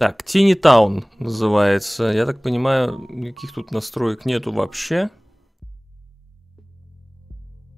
Так, Тини Таун называется. Я так понимаю, никаких тут настроек нету вообще.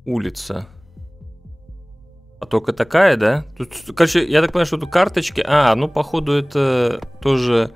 Улица. А только такая, да? Тут, короче, я так понимаю, что тут карточки... А, ну, походу, это тоже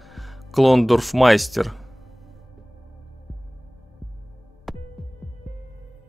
Клондорфмайстер.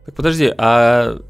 Так, подожди, а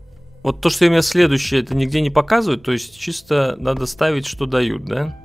вот то, что имя следующее, это нигде не показывают? То есть чисто надо ставить, что дают, да?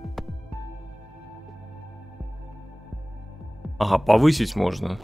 Ага, повысить можно.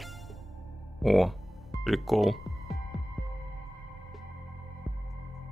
О, прикол.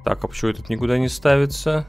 Так, а почему этот никуда не ставится?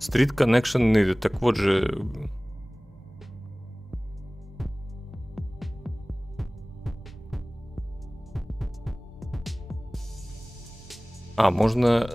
Street Connection Needed. Так вот же... А, можно...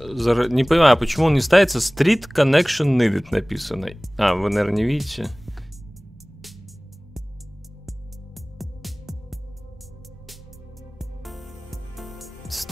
Не понимаю, почему он не ставится? Street Connection Needed написано. А, вы, наверное, не видите.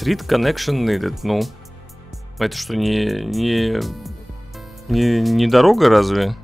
Street Connection Needed, ну. Это что, не, не, не, не дорога разве?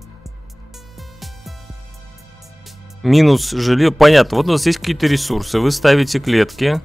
Минус жилье. Понятно, вот у нас есть какие-то ресурсы. Вы ставите клетки,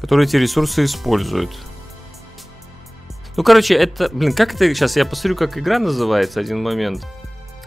которые эти ресурсы используют. Ну, короче, это... Блин, как это... Сейчас я посмотрю, как игра называется один момент.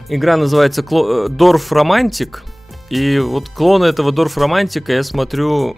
Игра называется Кло... Дорф Романтик. И вот клон этого Дорф Романтика я смотрю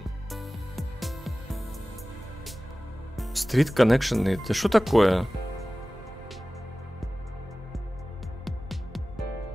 Street Connection, это что такое?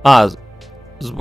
А,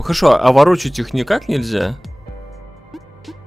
хорошо, а ворочать их никак нельзя?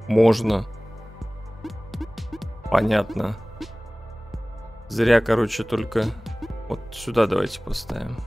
Можно. Понятно. Зря, короче, только... Вот сюда давайте поставим.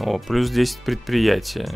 О, плюс 10 предприятия.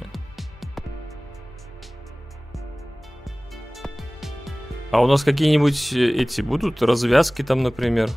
А у нас какие-нибудь э, эти будут развязки там, например?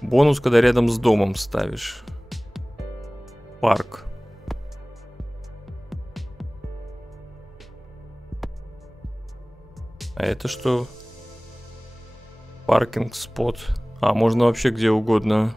Бонус, когда рядом с домом ставишь. Парк. А это что? Паркинг спот. А, можно вообще где угодно.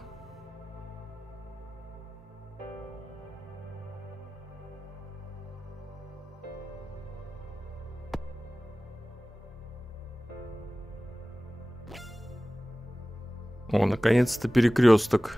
О, наконец-то перекресток.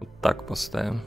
Вот так поставим.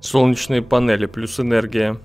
Солнечные панели плюс энергия.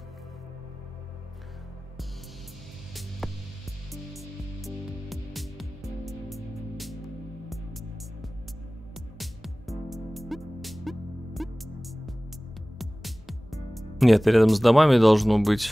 Нет, рядом с домами должно быть.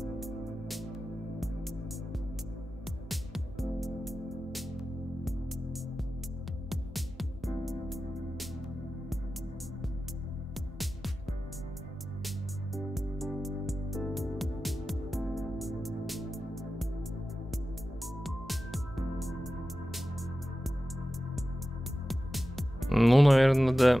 Ну, наверное, да.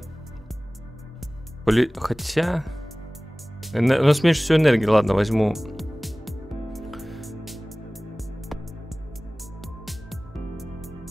Поли... Хотя... У нас меньше всего энергии. Ладно, возьму...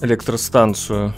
Электростанцию.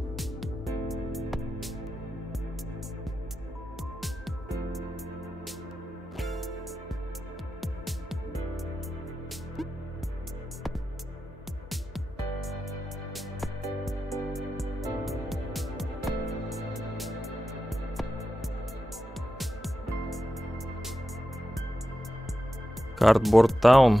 Town.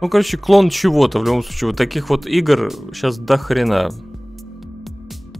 Ну, короче, клон чего-то, в любом случае. Вот таких вот игр сейчас до хрена.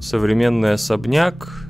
Современный особняк.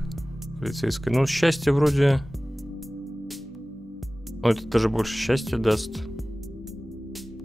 Полицейское. Ну, счастье вроде... Ну, это даже больше счастья даст.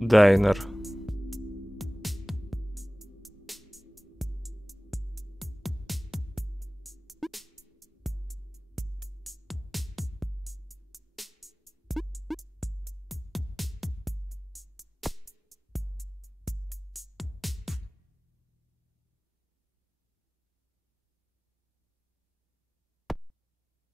Дайнер.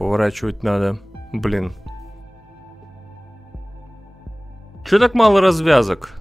Поворачивать надо. Блин. Че так мало развязок?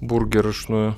Бургерышную.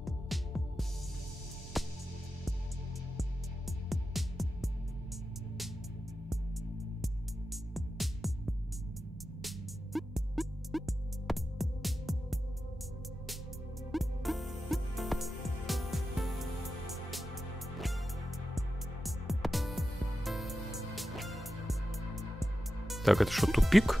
Так, это что, тупик?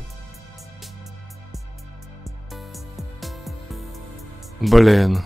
Блин.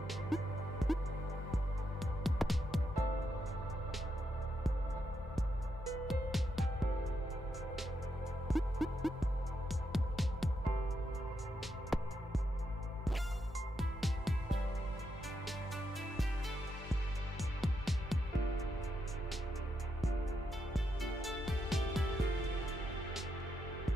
Woo-hoo-hoo!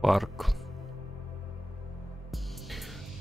Парк.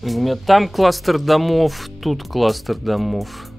У меня там кластер домов, тут кластер домов.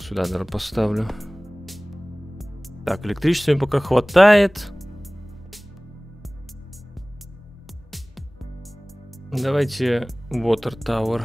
Сюда, наверное, поставлю. Так, электричества пока хватает. Давайте Water Tower.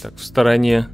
Так, в стороне.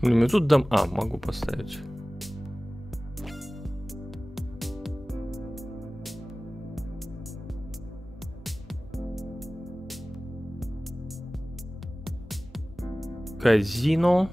Блин, я тут дам... А, могу поставить. Казино.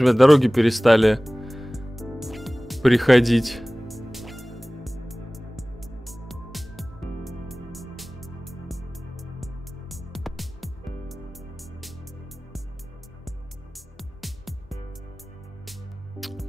Меня дороги перестали приходить.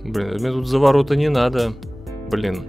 Блин, мне тут за ворота не надо. Блин.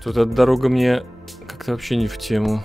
Что-то дорога мне как-то вообще не в тему.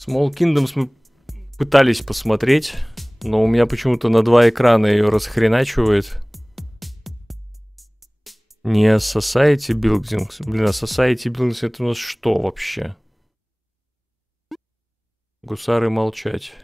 Small Kingdoms мы пытались посмотреть, но у меня почему-то на два экрана ее расхреначивает. Не Society Buildings. Блин, а Society Buildings это у нас что вообще? Гусары молчать.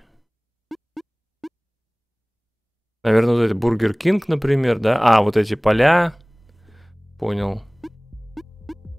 Наверное, вот это Burger King, например, да? А, вот эти поля. Понял.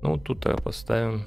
Ну, тут поставим.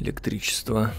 Электричество.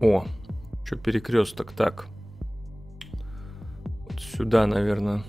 О, что перекресток так. Вот сюда, наверное.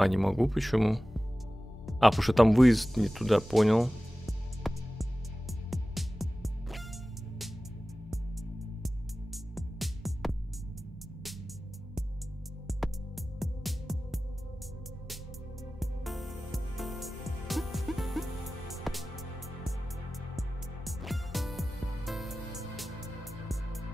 А, не могу, почему? А, потому что там выезд не туда, понял.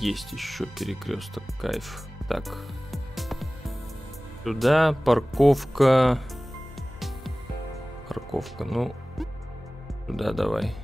Есть еще перекресток, кайф. Так. Сюда парковка. Парковка, ну. Сюда давай.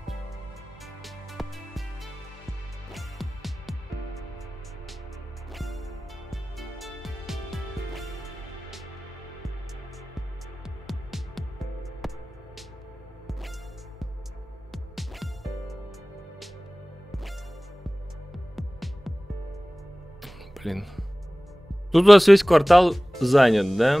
Тут у нас весь квартал занят, да?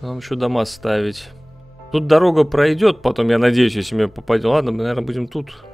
Нам еще дома ставить. Тут дорога пройдет, потом, я надеюсь, если мне попадет. Ладно, мы, наверное, будем тут.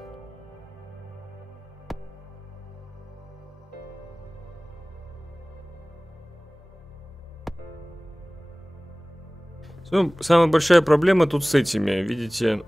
Самая большая проблема тут с этими, видите,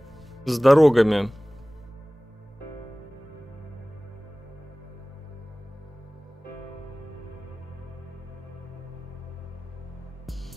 с дорогами.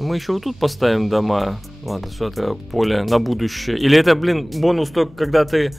Мы еще вот тут поставим дома. Ладно, что это поле на будущее. Или это, блин, бонус только когда ты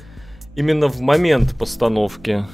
именно в момент постановки.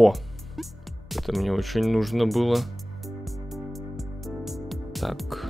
О, это мне очень нужно было. Так.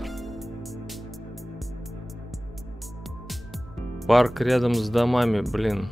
Парк рядом с домами, блин.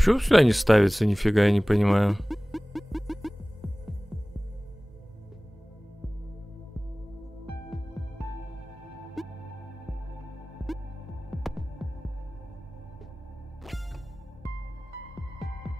Почему сюда не ставится, нифига, я не понимаю.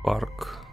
Парк.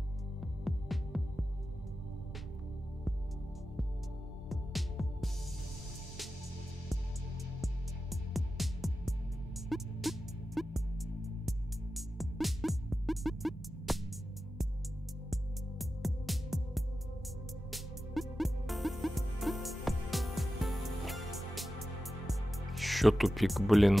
Тупик, блин.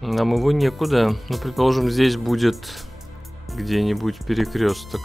Нам его некуда. Ну, предположим, здесь будет где-нибудь перекресток.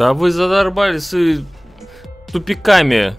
Да вы задорбались и тупиками.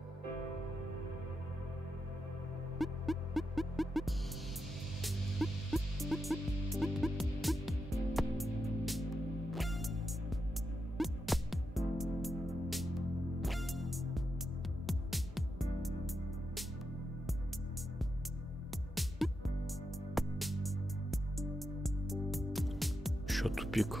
Еще тупик.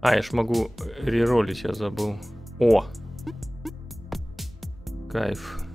А, я ж могу реролить, я забыл. О! Кайф.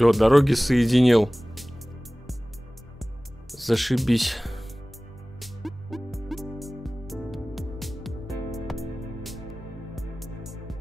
Все, дороги соединил. Зашибись.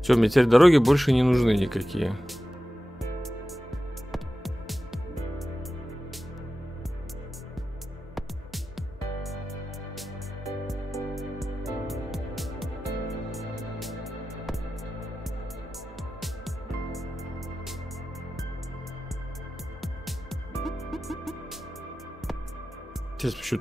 Все, мне теперь дороги больше не нужны никакие.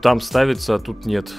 Там ставится, а тут нет.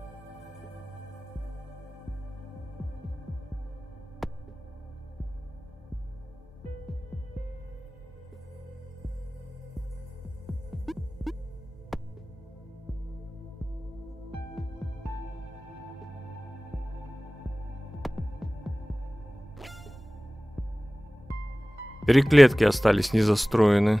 Три клетки остались не застроены.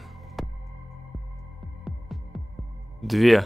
Две.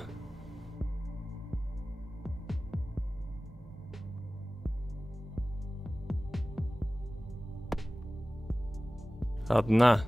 Одна.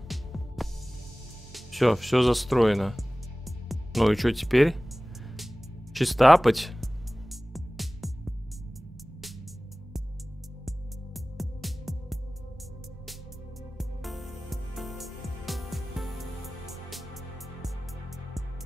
Все, все застроено. Ну и что теперь? Чисто апать.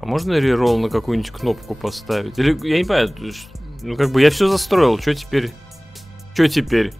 Можно реролл на какую-нибудь кнопку поставить? Или, я не понимаю, ну как бы я все застроил, что теперь? Что теперь?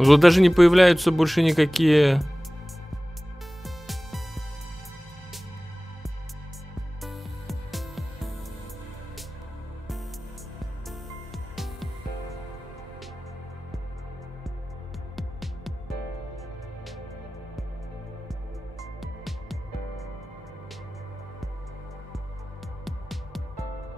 Вот даже не появляются больше никакие...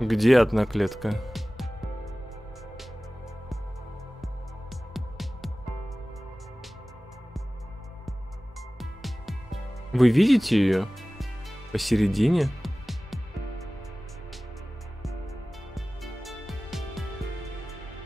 Где одна клетка? Вы видите ее? Посередине?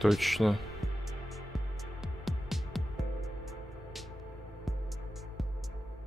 Точно.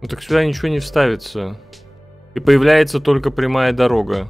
Ну так сюда ничего не вставится. И появляется только прямая дорога.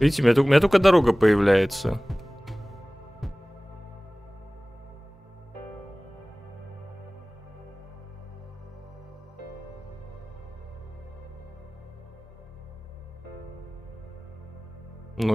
Видите, у меня, у меня только дорога появляется.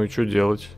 И что делать?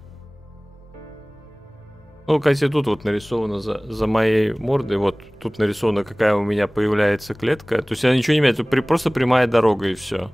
Ну, кстати, тут вот нарисовано за, за моей мордой, вот тут нарисовано, какая у меня появляется клетка. То есть она ничего не меняет, тут при, просто прямая дорога и все.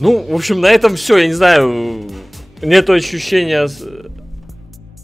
Ну, в общем, на этом все, я не знаю, нет ощущения...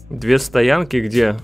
Две стоянки где?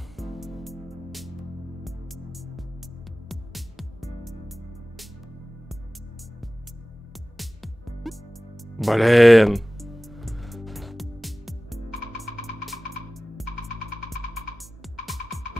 Блин.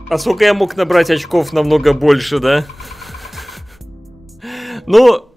А сколько я мог набрать очков намного больше, да? Ну,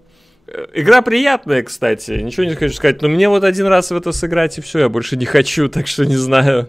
игра приятная, кстати. Ничего не хочу сказать. Но мне вот один раз в это сыграть и все, я больше не хочу, так что не знаю.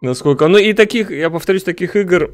Насколько. Ну и таких, я повторюсь, таких игр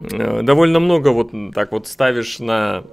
э, довольно много вот так вот ставишь на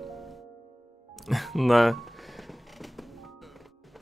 на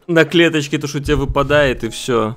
на клеточке то, что тебе выпадает, и все.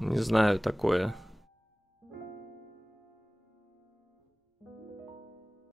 Не знаю, такое.